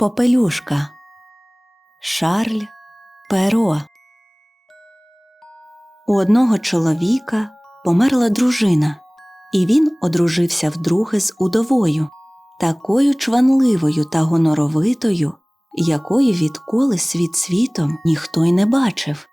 Попелюшка. Шарль Перо. У одного чоловіка померла дружина, і він одружився вдруге з удовою, такою чванливою та гоноровитою, якої відколи світ світом ніхто й не бачив.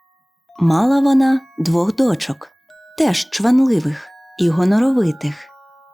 Мала вона двох дочок, теж чванливих і гоноровитих,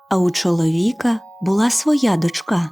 а у чоловіка була своя дочка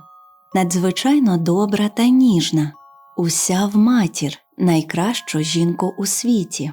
надзвичайно добра та ніжна, уся в матір, найкращу жінку у світі.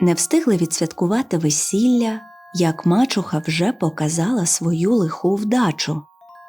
Не встигли відсвяткувати весілля, як мачуха вже показала свою лиху вдачу.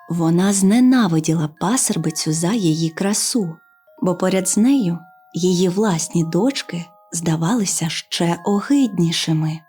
Вона зненавиділа пасербицю за її красу, бо поряд з нею її власні дочки здавалися ще огиднішими.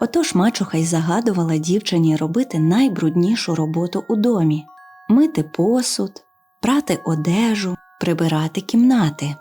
Отож мачуха й загадувала дівчині робити найбруднішу роботу у домі мити посуд, прати одежу, прибирати кімнати.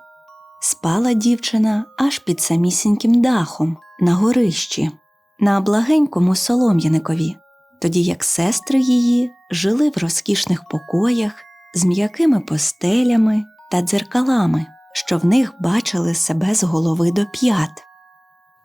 Спала дівчина аж під самісіньким дахом на горищі, на благенькому солом'яникові, тоді як сестри її жили в розкішних покоях з м'якими постелями та дзеркалами, що в них бачили себе з голови до п'ят.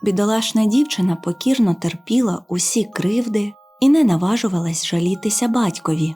Бідолашна дівчина покірно терпіла усі кривди і не наважувалась жалітися батькові.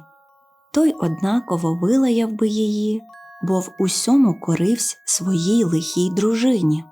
Той однаково вилаяв би її, бо в усьому коривсь своїй лихій дружині.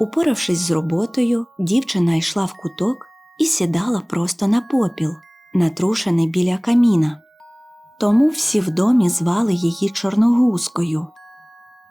Упоравшись з роботою, дівчина йшла в куток і сідала просто на попіл, натрушений біля каміна. Тому всі в домі звали її чорногузкою,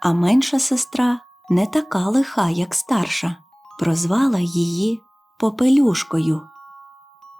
а менша сестра не така лиха, як старша, прозвала її попелюшкою.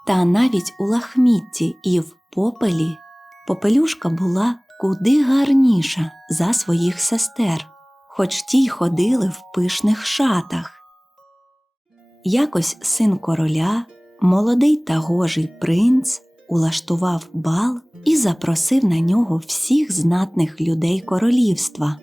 Та навіть у лахмітті і в попелі попелюшка була куди гарніша за своїх сестер, хоч ті й ходили в пишних шатах. Якось син короля, молодий та гожий принц, улаштував бал і запросив на нього всіх знатних людей королівства.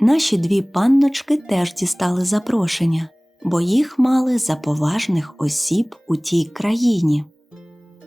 Наші дві панночки теж дістали запрошення, бо їх мали за поважних осіб у тій країні.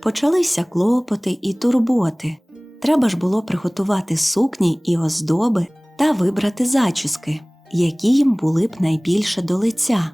Почалися клопоти і турботи. Треба ж було приготувати сукні і оздоби та вибрати зачіски, які їм були б найбільше до лиця.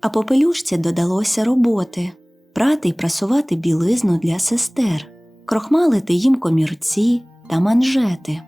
А попелюшці додалося роботи прати й прасувати білизну для сестер, крохмалити їм комірці та манжети.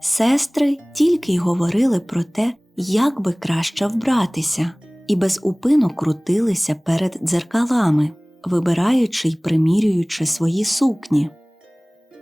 Сестри тільки й говорили про те, як би краще вбратися, і без упину крутилися перед дзеркалами, вибираючи й примірюючи свої сукні.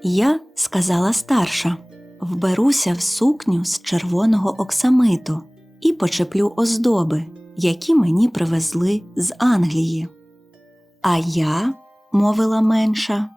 Я, сказала старша, вберуся в сукню з червоного оксамиту і почеплю оздоби, які мені привезли з Англії. А я, мовила менша,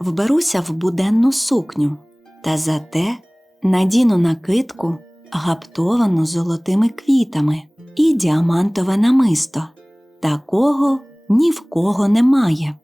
вберуся в буденну сукню, та зате надіну накидку, гаптовану золотими квітами і діамантове намисто. Такого ні в кого немає.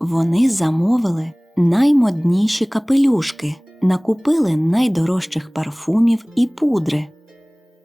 Вони замовили наймодніші капелюшки, накупили найдорожчих парфумів і пудри.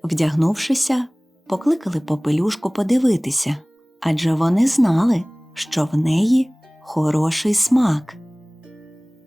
Вдягнувшися, покликали попелюшку подивитися, адже вони знали, що в неї хороший смак.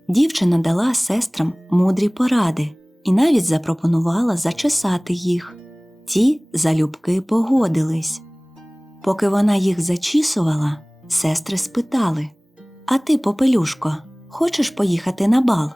Дівчина дала сестрам мудрі поради і навіть запропонувала зачесати їх. Ті залюбки погодились. Поки вона їх зачісувала, сестри спитали А ти, попелюшко, хочеш поїхати на бал?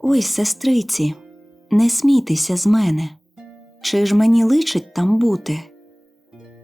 Ой, сестриці, не смійтеся з мене. Чи ж мені личить там бути?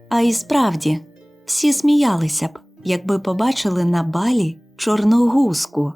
А і справді, всі сміялися б, якби побачили на балі чорногузку.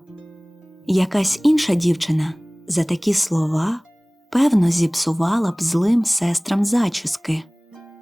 Якась інша дівчина за такі слова певно зіпсувала б злим сестрам зачіски,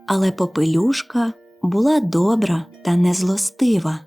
але попелюшка була добра та незлостива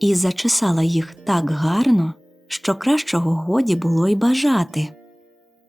і зачесала їх так гарно, що кращого годі було й бажати.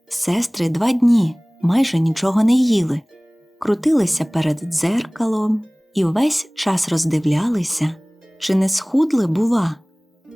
Сестри два дні майже нічого не їли, крутилися перед дзеркалом і весь час роздивлялися, чи не схудли, бува,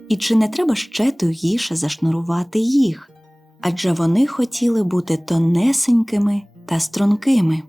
і чи не треба ще тугіше зашнурувати їх, адже вони хотіли бути тонесенькими та стрункими.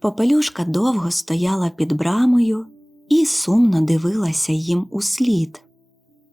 Попелюшка довго стояла під брамою і сумно дивилася їм услід.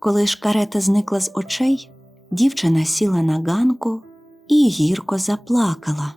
Коли ж карета зникла з очей, дівчина сіла на ганку і гірко заплакала.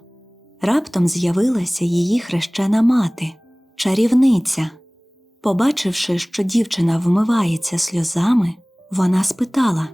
Раптом з'явилася її хрещена мати, чарівниця. Побачивши, що дівчина вмивається сльозами, вона спитала,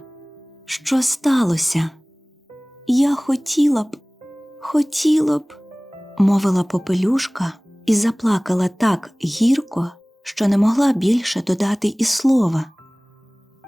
що сталося? Я хотіла б, хотіла б, мовила попелюшка і заплакала так гірко, що не могла більше додати і слова.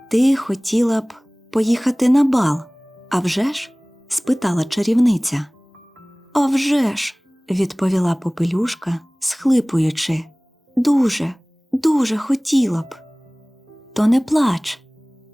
Ти хотіла б поїхати на бал, а вже ж? спитала чарівниця. «А вже ж», – відповіла попелюшка, схлипуючи. Дуже, дуже хотіла б. То не плач,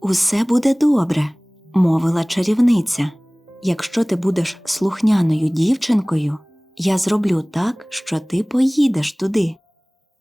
усе буде добре, мовила чарівниця. Якщо ти будеш слухняною дівчинкою, я зроблю так, що ти поїдеш туди.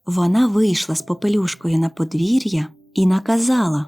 Вона вийшла з попелюшкою на подвір'я і наказала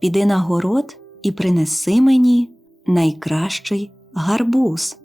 Піди на город і принеси мені найкращий гарбуз.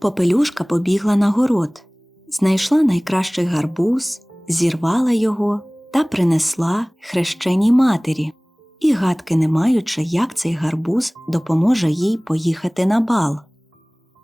Попелюшка побігла на город, знайшла найкращий гарбуз, зірвала його та принесла хрещеній матері, і гадки не маючи, як цей гарбуз допоможе їй поїхати на бал.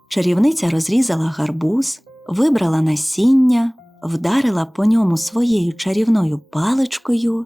Чарівниця розрізала гарбуз, вибрала насіння, вдарила по ньому своєю чарівною паличкою,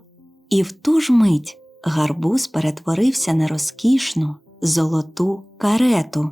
і в ту ж мить гарбуз перетворився на розкішну золоту карету.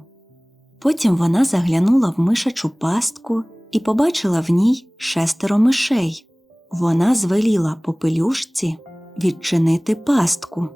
Потім вона заглянула в мишачу пастку і побачила в ній шестеро мишей. Вона звеліла попелюшці відчинити пастку.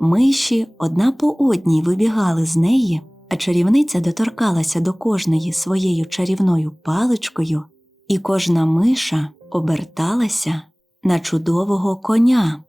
Миші одна по одній вибігали з неї, а чарівниця доторкалася до кожної своєю чарівною паличкою, і кожна миша оберталася на чудового коня.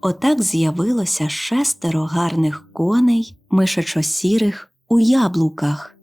Отак з'явилося шестеро гарних коней, мишачо-сірих у яблуках.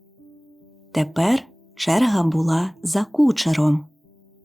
Тепер черга була за кучером.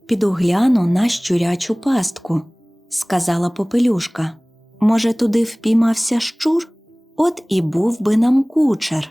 Піду гляну на щурячу пастку, сказала попелюшка. Може, туди впіймався щур? От і був би нам кучер.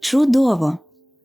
Чудово,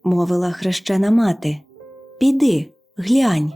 мовила хрещена мати. Піди, глянь.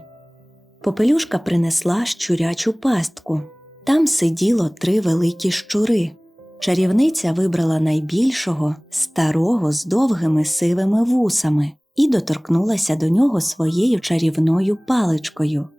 Попелюшка принесла щурячу пастку. Там сиділо три великі щури. Чарівниця вибрала найбільшого, старого з довгими сивими вусами і доторкнулася до нього своєю чарівною паличкою.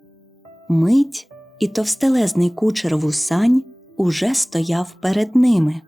Мить і товстелезний кучер вусань уже стояв перед ними.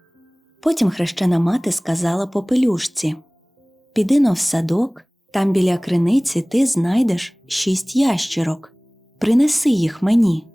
Потім хрещена мати сказала попелюшці Піди но в садок, там біля криниці ти знайдеш шість ящірок. Принеси їх мені.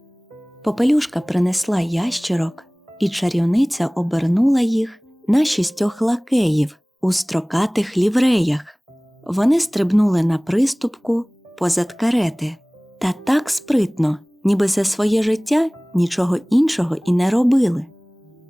Попелюшка принесла ящірок, і чарівниця обернула їх на шістьох лакеїв у строкатих лівреях. Вони стрибнули на приступку позад карети та так спритно, ніби за своє життя нічого іншого і не робили.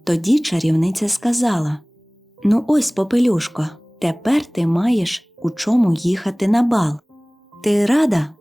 Тоді чарівниця сказала Ну, ось, попелюшко, тепер ти маєш у чому їхати на бал. Ти рада?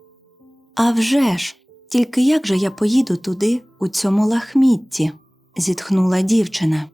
«А вже ж! Тільки як же я поїду туди, у цьому лахмітті? зітхнула дівчина.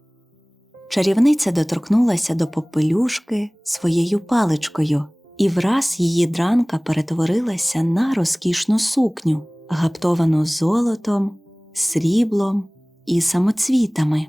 Чарівниця доторкнулася до попелюшки своєю паличкою, і враз її дранка перетворилася на розкішну сукню, гаптовану золотом, сріблом і самоцвітами.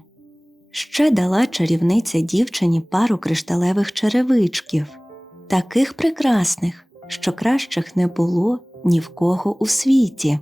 Ще дала чарівниця дівчині пару кришталевих черевичків, таких прекрасних, що кращих не було ні в кого у світі.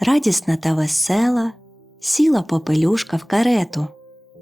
Радісна та весела, сіла попелюшка в карету.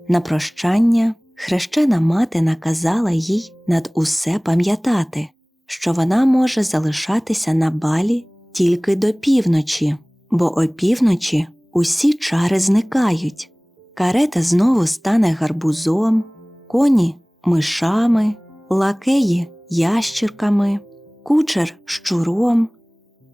На прощання хрещена мати наказала їй над усе пам'ятати, що вона може залишатися на балі тільки до півночі, бо опівночі усі чари зникають. Карета знову стане гарбузом, коні мишами, лакеї ящірками, кучер щуром,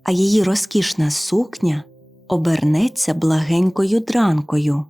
а її розкішна сукня обернеться благенькою дранкою.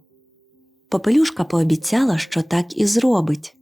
Попелюшка пообіцяла, що так і зробить.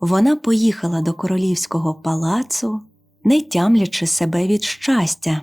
Вона поїхала до королівського палацу, не тямлячи себе від щастя.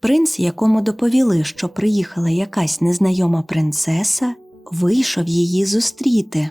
Принц, якому доповіли, що приїхала якась незнайома принцеса, вийшов її зустріти.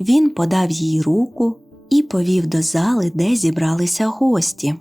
Він подав їй руку і повів до зали, де зібралися гості.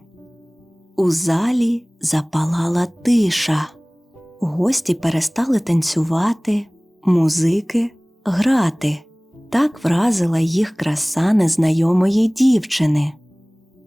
У залі запалала тиша. Гості перестали танцювати, музики грати. Так вразила їх краса незнайомої дівчини.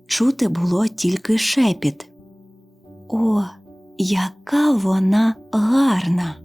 чути було тільки шепіт. О, яка вона гарна!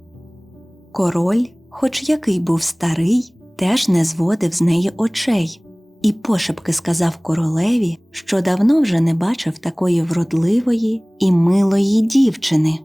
Король, хоч який був старий, теж не зводив з неї очей, і пошепки сказав королеві, що давно вже не бачив такої вродливої і милої дівчини.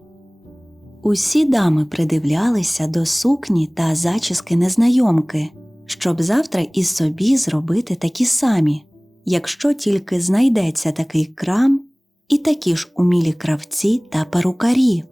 Усі дами придивлялися до сукні та зачіски незнайомки, щоб завтра і собі зробити такі самі, якщо тільки знайдеться такий крам і такі ж умілі кравці та перукарі.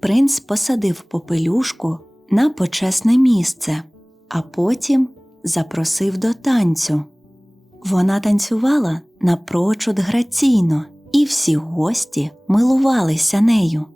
Принц посадив попелюшку на почесне місце, а потім запросив до танцю. Вона танцювала напрочуд граційно, і всі гості милувалися нею.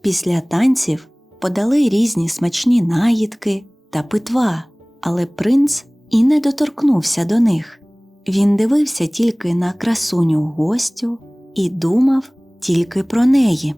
Після танців подали різні смачні наїдки та питва, але принц і не доторкнувся до них. Він дивився тільки на красуню гостю і думав тільки про неї.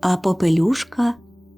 А попелюшка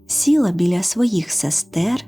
сіла біля своїх сестер,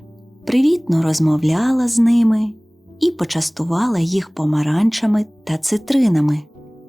привітно розмовляла з ними і почастувала їх помаранчами та цитринами,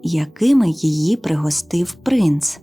якими її пригостив принц.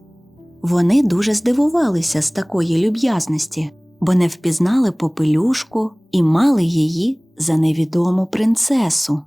Вони дуже здивувалися з такої люб'язності, бо не впізнали попелюшку і мали її за невідому принцесу.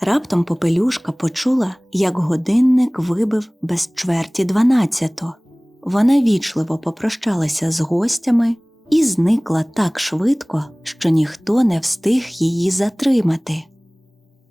Раптом попелюшка почула, як годинник вибив без чверті дванадцято. Вона вічливо попрощалася з гостями і зникла так швидко, що ніхто не встиг її затримати.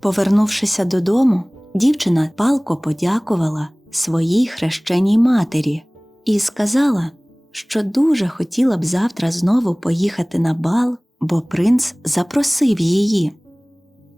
Повернувшися додому, дівчина палко подякувала своїй хрещеній матері і сказала, що дуже хотіла б завтра знову поїхати на бал, бо принц запросив її.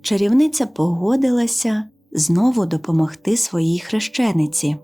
Чарівниця погодилася знову допомогти своїй хрещениці,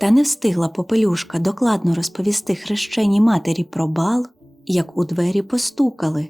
та не встигла попелюшка докладно розповісти хрещеній матері про бал, як у двері постукали.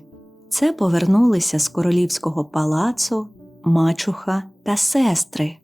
Це повернулися з королівського палацу, мачуха та сестри.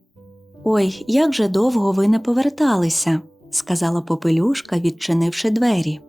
Ой, як же довго ви не поверталися, сказала попелюшка, відчинивши двері.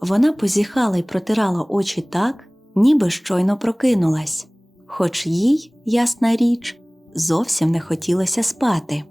Вона позіхала й протирала очі так, ніби щойно прокинулась, хоч їй, ясна річ, зовсім не хотілося спати.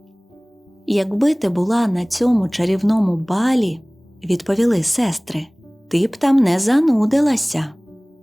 Якби ти була на цьому чарівному балі, відповіли сестри, ти б там не занудилася.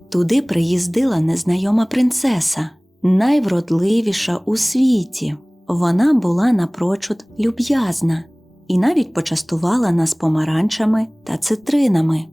Туди приїздила незнайома принцеса, найвродливіша у світі. Вона була напрочуд люб'язна і навіть почастувала нас помаранчами та цитринами.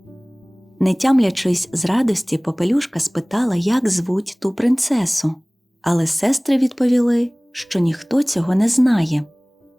Не тямлячись з радості, попелюшка спитала, як звуть ту принцесу, але сестри відповіли, що ніхто цього не знає,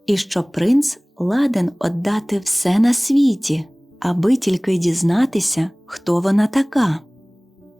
і що принц ладен отдати все на світі, аби тільки дізнатися, хто вона така.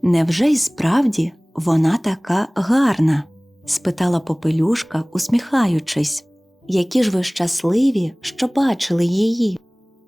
Невже й справді вона така гарна? спитала попелюшка, усміхаючись, які ж ви щасливі, що бачили її,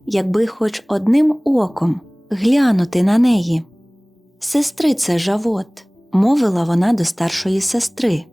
якби хоч одним оком глянути на неї. Сестрице Жавот, мовила вона до старшої сестри.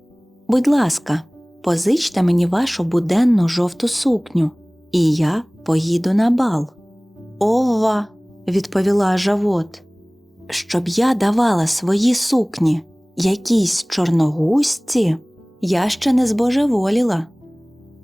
Будь ласка, позичте мені вашу буденну жовту сукню, і я поїду на бал. Ова, відповіла Жавот, щоб я давала свої сукні якійсь чорногузці, я ще не збожеволіла.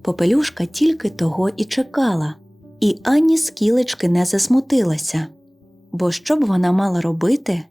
Попелюшка тільки того і чекала, і ані скілечки не засмутилася, бо що б вона мала робити,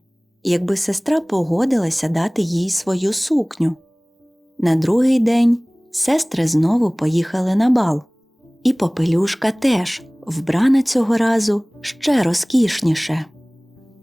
якби сестра погодилася дати їй свою сукню. На другий день сестри знову поїхали на бал, і попелюшка теж вбрана цього разу ще розкішніше.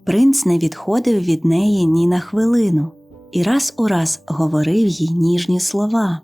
Принц не відходив від неї ні на хвилину і раз у раз говорив їй ніжні слова.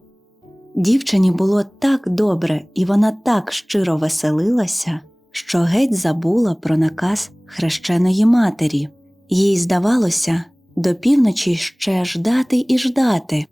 Дівчині було так добре, і вона так щиро веселилася, що геть забула про наказ хрещеної матері. Їй здавалося, до півночі ще ждати і ждати,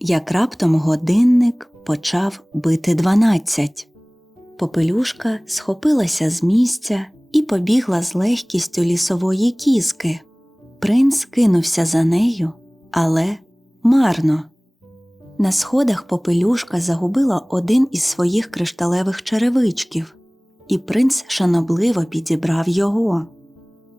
як раптом годинник почав бити дванадцять. Попелюшка схопилася з місця і побігла з легкістю лісової кіски. Принц кинувся за нею, але марно. На сходах попелюшка загубила один із своїх кришталевих черевичків, і принц шанобливо підібрав його.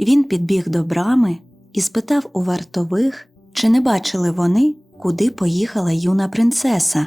Він підбіг до брами і спитав у вартових, чи не бачили вони, куди поїхала юна принцеса,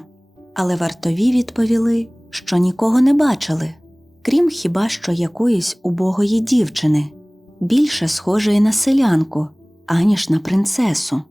але вартові відповіли, що нікого не бачили, крім хіба що якоїсь убогої дівчини, більше схожої на селянку, аніж на принцесу.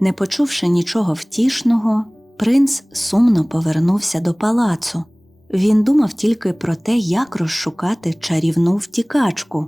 Не почувши нічого втішного, принц сумно повернувся до палацу. Він думав тільки про те, як розшукати чарівну втікачку.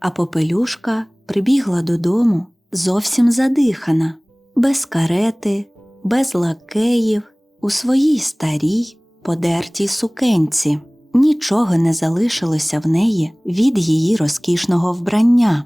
А попелюшка прибігла додому зовсім задихана, без карети, без лакеїв, у своїй старій, подертій сукенці. Нічого не залишилося в неї від її розкішного вбрання,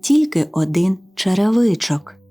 тільки один черевичок.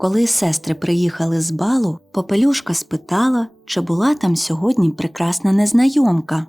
Коли сестри приїхали з балу, попелюшка спитала, чи була там сьогодні прекрасна незнайомка.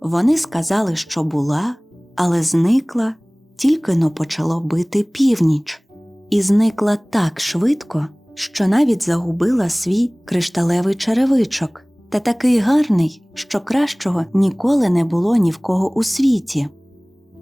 Вони сказали, що була, але зникла, тільки но почало бити північ, і зникла так швидко, що навіть загубила свій кришталевий черевичок, та такий гарний, що кращого ніколи не було ні в кого у світі.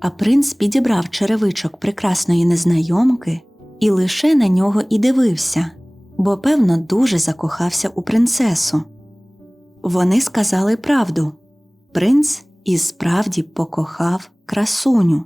А принц підібрав черевичок прекрасної незнайомки і лише на нього і дивився, бо, певно, дуже закохався у принцесу. Вони сказали правду принц і справді покохав красуню.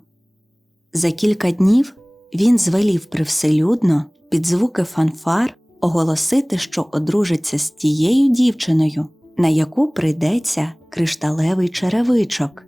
За кілька днів він звелів привселюдно під звуки фанфар оголосити, що одружиться з тією дівчиною, на яку прийдеться кришталевий черевичок.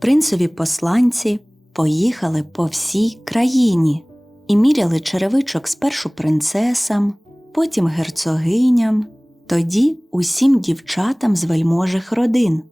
Принцеві посланці поїхали по всій країні і міряли черевичок спершу принцесам, потім герцогиням, тоді усім дівчатам з вельможих родин.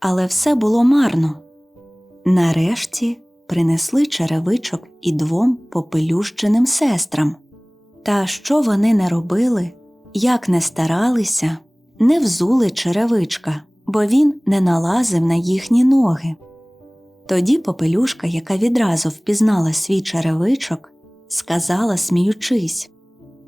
Але все було марно. Нарешті принесли черевичок і двом попелющеним сестрам. Та що вони не робили, як не старалися, не взули черевичка, бо він не налазив на їхні ноги. Тоді попелюшка, яка відразу впізнала свій черевичок, сказала, сміючись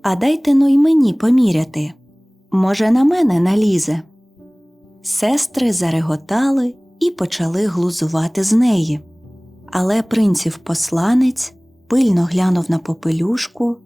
А дайте ну й мені поміряти. Може, на мене налізе. Сестри зареготали і почали глузувати з неї. Але принців посланець пильно глянув на попелюшку,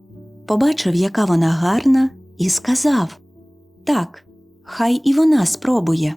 побачив, яка вона гарна, і сказав Так, хай і вона спробує.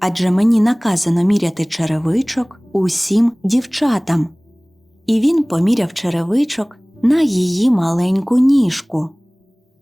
Адже мені наказано міряти черевичок усім дівчатам. І він поміряв черевичок на її маленьку ніжку.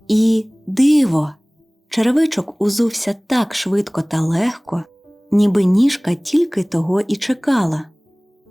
І диво! Черевичок узувся так швидко та легко, ніби ніжка тільки того і чекала.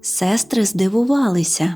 Сестри здивувалися.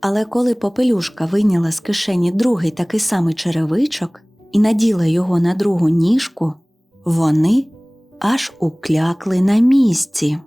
Але коли попелюшка вийняла з кишені другий такий самий черевичок і наділа його на другу ніжку, вони аж уклякли на місці.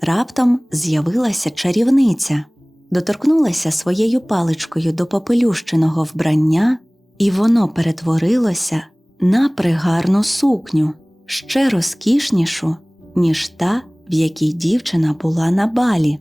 Раптом з'явилася чарівниця, доторкнулася своєю паличкою до попелющеного вбрання, і воно перетворилося на пригарну сукню, ще розкішнішу, ніж та, в якій дівчина була на балі.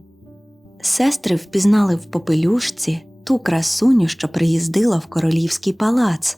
Сестри впізнали в попелюшці ту красуню, що приїздила в королівський палац.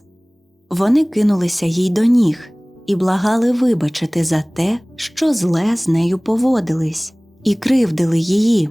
Вони кинулися їй до ніг і благали вибачити за те, що зле з нею поводились, і кривдили її.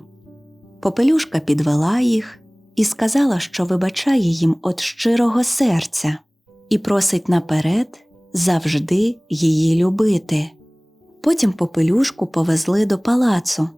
Попелюшка підвела їх і сказала, що вибачає їм від щирого серця, і просить наперед завжди її любити. Потім попелюшку повезли до палацу,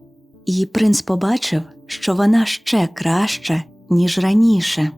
і принц побачив, що вона ще краща, ніж раніше.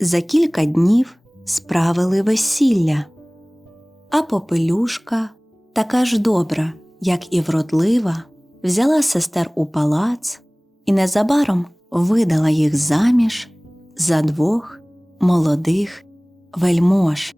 За кілька днів справили весілля, а попелюшка, така ж добра, як і вродлива, взяла сестер у палац і незабаром видала їх заміж за двох молодих вельмож.